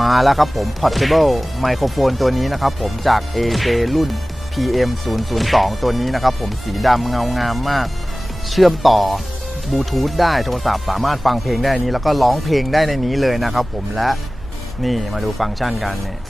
มาแล้วครับผม Portable Microphone ตัวนี้นะครับผมจาก AJ รุ่น PM 002ตัวนี้นะครับผมสีดำเงางามมาก เชื่อมต่อบลูทูธได้โทรศัพท์สามารถฟังเพลงได้นี้ แล้วก็ร้องเพลงได้ในนี้เลยนะครับผมและนี่มาดูฟังก์ชันกันเนี่ย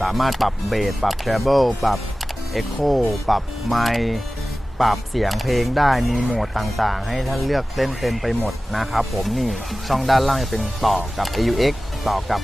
สามารถปรับเบสปรับ treble ปรับ echo ปรับไมค์ปรับเสียงเพลงได้มีโหมดต่างๆ ให้ท่านเลือกเต้นเต็มไปหมดนะครับผมนี่ช่องด้านล่างจะเป็นต่อกับ AUX ต่อกับ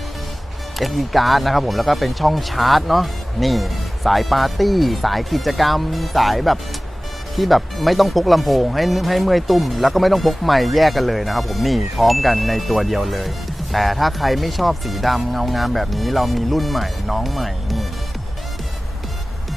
SD card นะครับผมแล้วก็เป็นช่องชาร์จเนาะนี่สายปาร์ตี้ สายกิจกรรม สายแบบที่แบบไม่ต้องพกลำโพงให้ให้เมื่อยตุ้ม แล้วก็ไม่ต้องพกไมค์แยกกันเลยนะครับผมนี่พร้อมกันในตัวเดียวเลย แต่ถ้าใครไม่ชอบสีดำเงางามแบบนี้เรามีรุ่นใหม่น้องใหม่นี่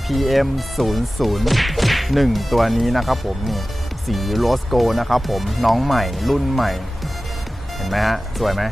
PM 001ตัวนี้นะครับผมนี่สีโรสโกนะครับผมน้องใหม่รุ่นใหม่ เห็นไหมฮะ สวยไหม